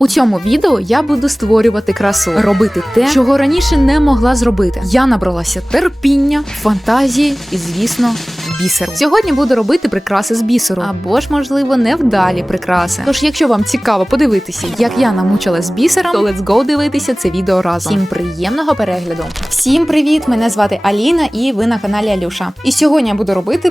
У цьому відео я буду створювати красу, робити те, чого раніше не могла зробити. Я набралася терпіння, фантазії і, звісно, бісеру. Сьогодні буду робити прикраси з бісеру, або ж, можливо, невдалі прикраси. Тож, якщо вам цікаво подивитися, як я намучилась з бісером, то let's go дивитися це відео разом. Всім приємного перегляду. Всім привіт! Мене звати Аліна, і ви на каналі Алюша. І сьогодні я буду робити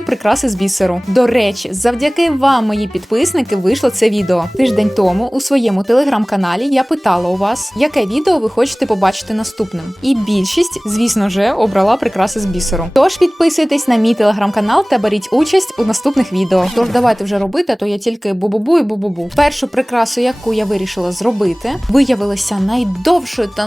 прикраси з бісеру. До речі, завдяки вам, мої підписники, вийшло це відео. Тиждень тому у своєму телеграм-каналі я питала у вас, яке відео ви хочете побачити наступним. І більшість, звісно же, обрала прикраси з бісеру. Тож підписуйтесь на мій телеграм-канал та беріть участь у наступних відео. Тож давайте вже робити, а то я тільки бу-бу-бу і бу-бу-бу. Першу прикрасу, яку я вирішила зробити, виявилася найдовшою та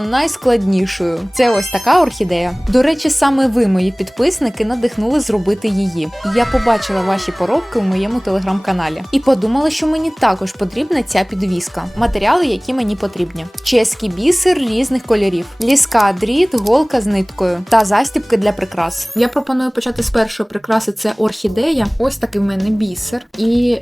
найскладнішою. Це ось така орхідея. До речі, саме ви, мої підписники, надихнули зробити її. Я побачила ваші поробки у моєму телеграм-каналі і подумала, що мені також потрібна ця підвіска. Матеріали, які мені потрібні: чеський бісер різних кольорів, ліска, дріт, голка з ниткою та застібки для прикрас. Я пропоную почати з першої прикраси. Це орхідея. Ось такий в мене бісер. І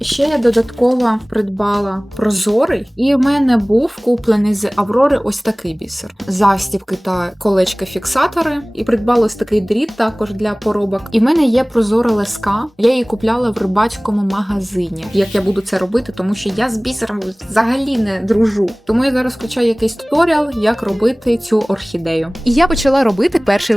ще я додатково придбала прозорий. І в мене був куплений з Аврори ось такий бісер. Застібки та колечка-фіксатори. І придбала ось такий дріт також для поробок. І в мене є прозора леска. Я її купляла в рибацькому магазині. Як я буду це робити, тому що я з бісером взагалі не дружу. Тому я зараз включаю якийсь туторіал, як робити цю орхідею. І я почала робити перший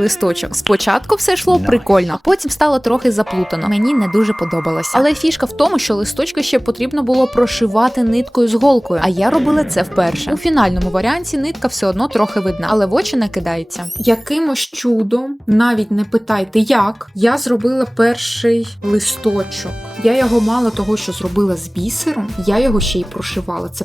листочок. Спочатку все йшло прикольно, потім стало трохи заплутано. Мені не дуже подобалося. Але фішка в тому, що листочки ще потрібно було прошивати ниткою з голкою. А я робила це вперше. У фінальному варіанті нитка все одно трохи видна, але в очі не кидається. Якимось чудом, навіть не питайте як, я зробила перший листочок. Я його мало того, що зробила з бісером, я його ще й прошивала. Це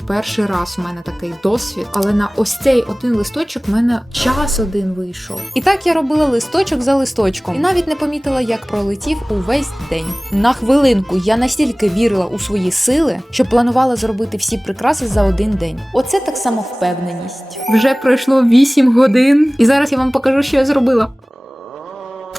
перший раз у мене такий досвід. Але на ось цей один листочок в мене час один вийшов. І так я робила листочок за листочком, і навіть не помітила, як пролетів увесь день. На хвилинку я настільки вірила у свої сили, що планувала зробити всі прикраси за один день. Оце так само впевненість. Вже пройшло 8 годин, і зараз я вам покажу, що я зробила.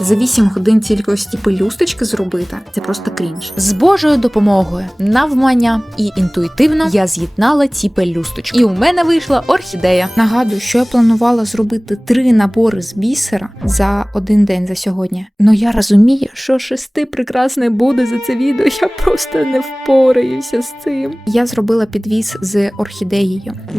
За 8 годин тільки ось ті пелюсточки зробити. Це просто крінж. З Божою допомогою, навмання і інтуїтивно я з'єднала ці пелюсточки. І у мене вийшла орхідея. Нагадую, що я планувала зробити три набори з бісера за один день за сьогодні. Ну я розумію, що шести прикрас не буде за це відео. Я просто не впораюся з цим. Я зробила підвіз з орхідеєю.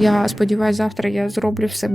Я сподіваюся, завтра я зроблю все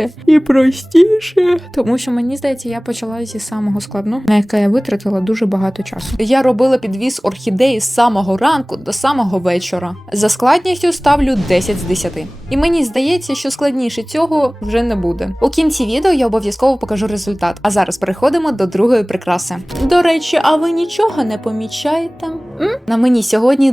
швидше і простіше. Тому що мені здається, я почала зі самого складного, на яке я витратила дуже багато часу. Я робила підвіз орхідеї з самого ранку до самого вечора. За складністю ставлю 10 з 10. І мені здається, що складніше цього вже не буде. У кінці відео я обов'язково покажу результат. А зараз переходимо до другої прикраси. До речі, а ви нічого не помічаєте? М? На мені сьогодні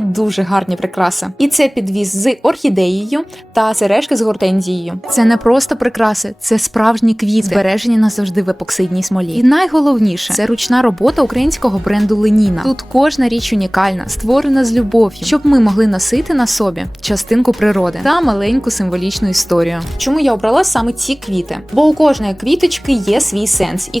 дуже гарні прикраси. І це підвіз з орхідеєю та сережки з гортензією. Це не просто прикраси, це справжні квіти, збережені назавжди в епоксидній смолі. І найголовніше це ручна робота українського бренду Леніна. Тут кожна річ унікальна, створена з любов'ю, щоб ми могли носити на собі частинку природи та маленьку символічну історію. Чому я обрала саме ці квіти? Бо у кожної квіточки є свій сенс, і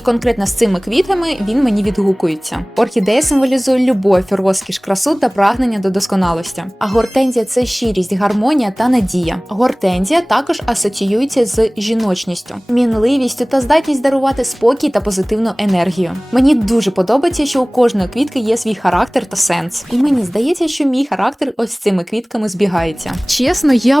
конкретно з цими квітами він мені відгукується. Орхідея символізує любов, розкіш, красу та прагнення до досконалості. А гортензія це щирість, гармонія та надія. Гортензія також асоціюється з жіночністю, мінливістю та здатність дарувати спокій та позитивну енергію. Мені дуже подобається, що у кожної квітки є свій характер та сенс. І мені здається, що мій характер ось цими квітками збігається. Чесно, я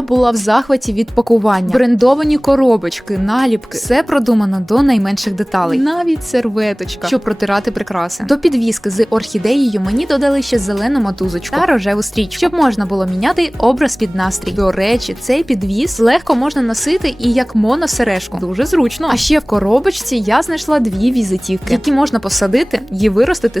була в захваті від пакування. Брендовані коробочки, наліпки, все продумано до найменших деталей. Навіть серветочка, щоб протирати прикраси. До підвіски з орхідеєю мені додали ще зелену мотузочку та рожеву стрічку, щоб можна було міняти образ під настрій. До речі, цей підвіз легко можна носити і як моносережку. Дуже зручно. А ще в коробочці я знайшла дві візитівки, які можна посадити і виростити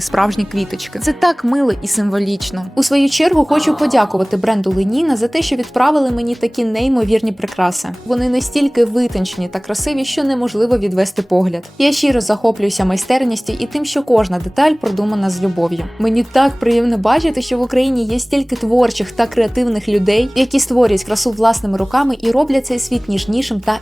справжні квіточки. Це так мило і символічно. У свою чергу хочу подякувати бренду Леніна за те, що відправили мені такі неймовірні прикраси. Вони настільки витончені та красиві, що неможливо відвести погляд. Я щиро захоплююся майстерністю і тим, що кожна деталь продумана з любов'ю. Мені так приємно бачити, що в Україні є стільки творчих та креативних людей, які створюють красу власними руками і роблять цей світ ніжнішим та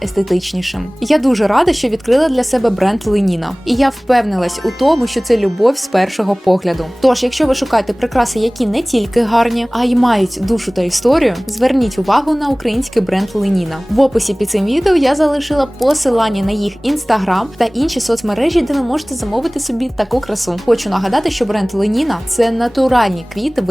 естетичнішим. Я дуже рада, що відкрила для себе бренд Леніна, і я впевнилась у тому, що це любов з першого погляду. Тож, якщо ви шукаєте прикраси, які не тільки гарні, а й мають душу та історію, зверніть увагу на український бренд Леніна. В описі під цим відео я залишила посилання на їх інстаграм та інші соцмережі, де ви можете замовити собі таку красу. Хочу нагадати, що бренд Леніна це натуральні квіти в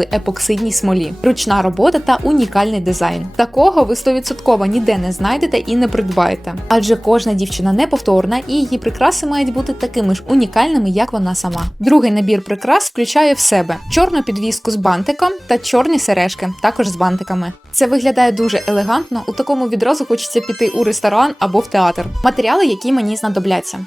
епоксидній смолі, ручна робота та унікальний дизайн. Такого ви 100% ніде не знайдете і не придбаєте. Адже кожна дівчина неповторна і її прикраси мають бути такими ж унікальними, як вона сама. Другий набір прикрас включає в себе чорну підвіску з бантиком та чорні сережки, також з бантиками. Це виглядає дуже елегантно. У такому відразу хочеться піти у ресторан або в театр. Матеріали, які мені знадобляться: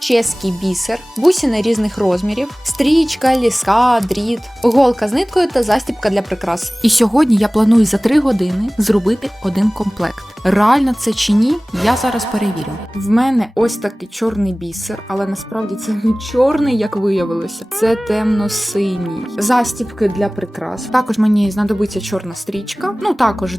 чеський бісер, бусини різних розмірів, стрічка, ліска, дріт, голка з ниткою та застібка для прикрас. І сьогодні я планую за 3 години зробити один комплект. Реально це чи ні, я зараз перевірю. В мене ось такий чорний бісер, але насправді це не чорний, як виявилося. Це темно-синій. Застібки для прикрас. Також мені знадобиться чорна стрічка. Ну також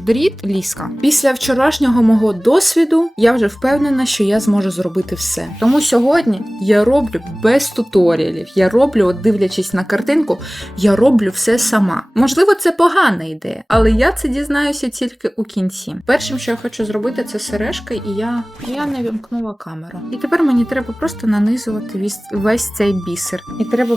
дріт, ліска. Після вчорашнього мого досвіду я вже впевнена, що я зможу зробити все. Тому сьогодні я роблю без туторіалів. Я роблю, от дивлячись на картинку, я роблю все сама. Можливо, це погана ідея, але я це дізнаюся тільки у кінці. Першим, що я хочу зробити, це сережка, і я, я не вімкнула камеру. І тепер мені треба просто нанизувати весь, весь цей бісер. І треба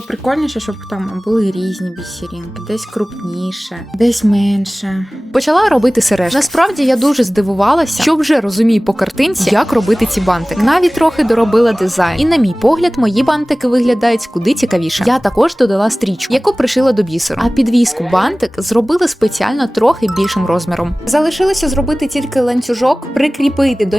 прикольніше, щоб там були різні бісерінки, десь крупніше, десь менше. Почала робити сережки. Насправді я дуже здивувалася, що вже розумію по картинці, як робити ці бантики. Навіть трохи доробила дизайн. І на мій погляд, мої бантики виглядають куди цікавіше. Я також додала стрічку, яку пришила до бісеру. А підвіску бантик зробили спеціально трохи більшим розміром. Залишилося зробити тільки ланцюжок, прикріпити до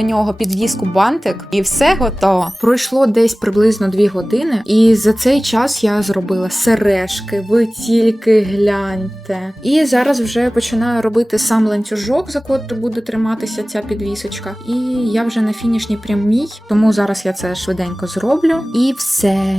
нього підвіску бантик, і все готово. Пройшло десь приблизно 2 години, і за цей час я зробила сережки. Ви тільки гляньте. І зараз вже починаю робити сам ланцюжок, за котрий буде триматися ця підвісочка. І я вже на фінішній прямій, тому зараз я це швиденько зроблю. І все.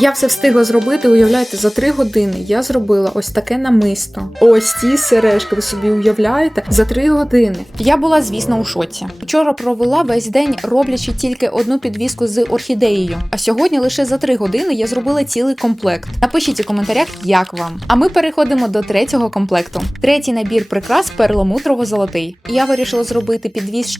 Я все встигла зробити. Уявляєте, за 3 години я зробила ось таке намисто. Ось ці сережки. Ви собі уявляєте? За 3 години. Я була, звісно, у шоці. Вчора провела весь день, роблячи тільки одну підвіску з орхідеєю. А сьогодні лише за 3 години я зробила цілий комплект. Напишіть у коментарях, як вам. А ми переходимо до третього комплекту. Третій набір прикрас перламутрово-золотий. Я вирішила зробити підвіз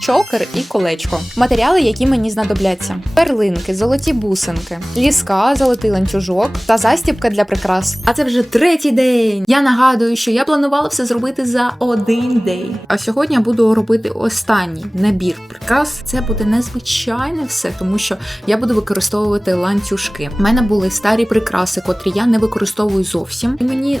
чокер і колечко. Матеріали, які мені знадобляться: перлинки, золоті бусинки, ліска, золотий ланцюжок та застібка для прикрас. А це вже третій день. Я нагадую, що я планувала все зробити за один день. А сьогодні я буду робити останній набір прикрас. Це буде незвичайне все, тому що я буду використовувати ланцюжки. У мене були старі прикраси, котрі я не використовую зовсім. І мені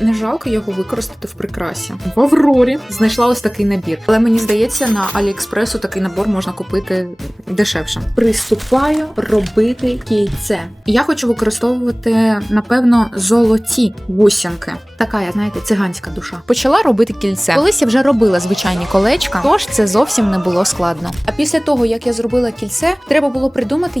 не жалко його використати в прикрасі. В Аврорі знайшла ось такий набір. Але мені здається, на Аліекспресу такий набор можна купити дешевше. Приступаю робити кільце. Я хочу використовувати, напевно, золоті бусинки. Така, знаєте, циганська душа. Почала робити кільце. Колись я вже робила звичайні колечка, тож це зовсім не було складно. А після того, як я зробила кільце, треба було придумати,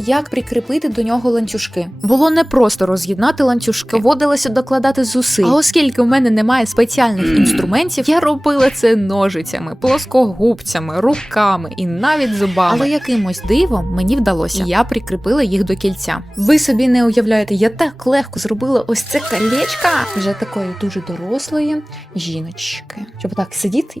як прикріпити до нього ланцюжки. Було не просто роз'єднати ланцюжки, доводилося докладати зусиль. А оскільки у мене немає спеціальних інструментів, я робила це ножицями, плоскогубцями, руками і навіть зубами. Але якимось дивом мені вдалося. Я прикріпила їх до кільця. Ви собі не уявляєте, я так легко зробила ось це колечко вже такої дуже дорослої жіночки, щоб так сидіти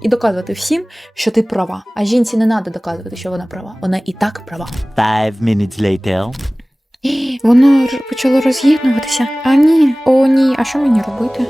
і доказувати всім, що ти права. А жінці не треба доказувати, що вона права. Вона і так права. Five minutes later. Воно почало роз'єднуватися. А ні, о ні, а що мені робити?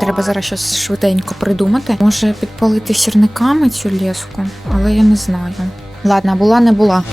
Треба зараз щось швиденько придумати. Може підпалити сірниками цю леску, але я не знаю. Ладно, була не була.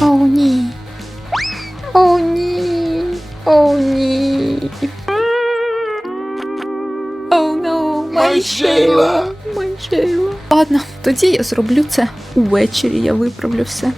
О, ні. О, ні. О, ні. О, no, my Sheila. Ладно, тоді я зроблю це увечері, я виправлю все.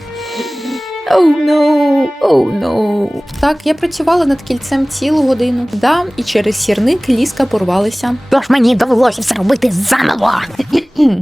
Oh no, oh no. Так, я працювала над кільцем цілу годину. Да, і через сірник ліска порвалися. Тож мені довелося все робити заново.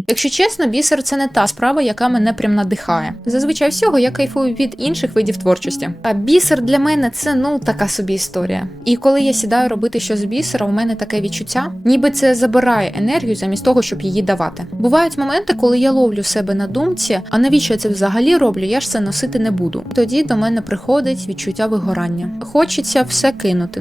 Якщо чесно, бісер це не та справа, яка мене прям надихає. Зазвичай всього я кайфую від інших видів творчості. А бісер для мене це ну така собі історія. І коли я сідаю робити щось з бісера, у мене таке відчуття, ніби це забирає енергію замість того, щоб її давати. Бувають моменти, коли я ловлю себе на думці, а навіщо я це взагалі роблю? Я ж це носити не буду. Тоді до мене приходить відчуття вигорання. Хочеться все кинути,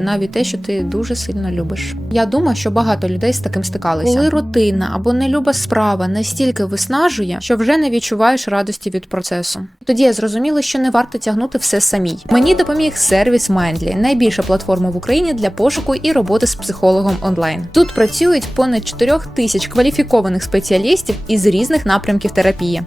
навіть те, що ти дуже сильно любиш. Я думаю, що багато людей з таким стикалися. Коли рутина або нелюба справа настільки виснажує, що вже не відчуваєш радості від процесу. Тоді я зрозуміла, що не варто тягнути все самій. Мені допоміг сервіс Mindly, найбільша платформа в Україні для пошуку і роботи з психологом онлайн. Тут працюють понад 4 тисяч кваліфікованих спеціалістів із різних напрямків терапії: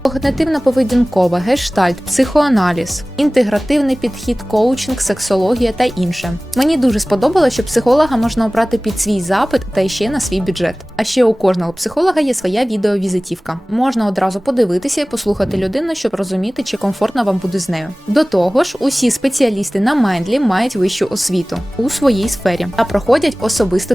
когнитивно-поведінкова, гештальт, психоаналіз, інтегративний підхід, коучинг, сексологія та інше. Мені дуже сподобалося, що психолога можна обрати під свій запит та ще на свій бюджет. А ще у кожного психолога є своя відеовізитівка. Можна одразу подивитися і послухати людину, щоб розуміти, чи комфортно вам буде з нею. До того ж, усі спеціалісти на Майндлі мають вищу освіту у своїй сфері та проходять особисту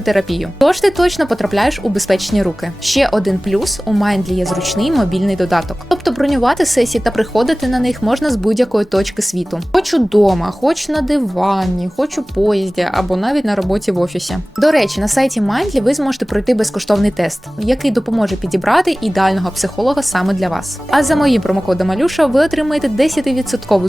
терапію. Тож ти точно потрапляєш у безпечні руки. Ще один плюс у Майндлі є зручний мобільний додаток. Тобто бронювати сесії та приходити на них можна з будь-якої точки світу. Хоч удома, хоч на дивані, хоч у поїзді або навіть на роботі в офісі. До речі, на сайті Mindly ви зможете пройти безкоштовний тест, який допоможе підібрати ідеального психолога саме для вас. А за моїм промокодом Алюша ви отримаєте 10%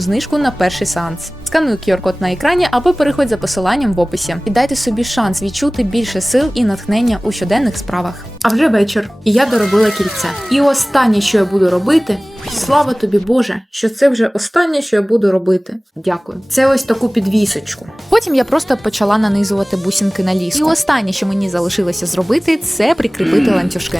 знижку на перший сеанс. Скануй QR-код на екрані або переходь за посиланням в описі і дайте собі шанс відчути більше сил і натхнення у щоденних справах. А вже вечір, і я доробила кільце. І останнє, що я буду робити. Слава тобі, Боже, що це вже останнє, що я буду робити. Дякую. Це ось таку підвісочку. Потім я просто почала нанизувати бусинки на ліску. І останнє, що мені залишилося зробити, це прикріпити ланцюжки.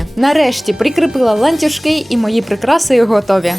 Нарешті прикріпила ланцюжки, і мої прикраси готові.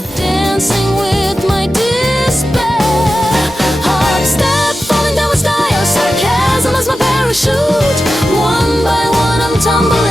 One by one, I'm tumbling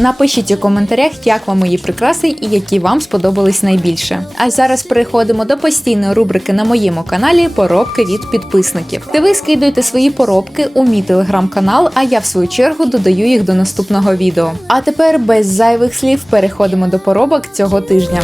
Напишіть у коментарях, як вам мої прикраси і які вам сподобались найбільше. А зараз переходимо до постійної рубрики на моєму каналі Поробки від підписників. Де ви скидуєте свої поробки у мій телеграм-канал, а я в свою чергу додаю їх до наступного відео. А тепер без зайвих слів переходимо до поробок цього тижня.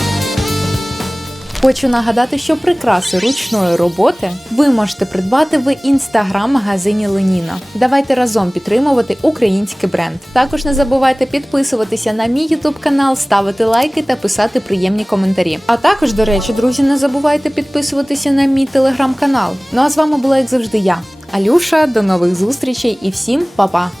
Хочу нагадати, що прикраси ручної роботи ви можете придбати в інстаграм-магазині Леніна. Давайте разом підтримувати український бренд. Також не забувайте підписуватися на мій ютуб канал, ставити лайки та писати приємні коментарі. А також, до речі, друзі, не забувайте підписуватися на мій телеграм-канал. Ну а з вами була як завжди я, Алюша. До нових зустрічей і всім па-па!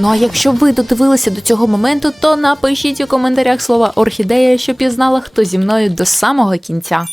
Ну а якщо ви додивилися до цього моменту, то напишіть у коментарях слова орхідея, щоб я знала, хто зі мною до самого кінця.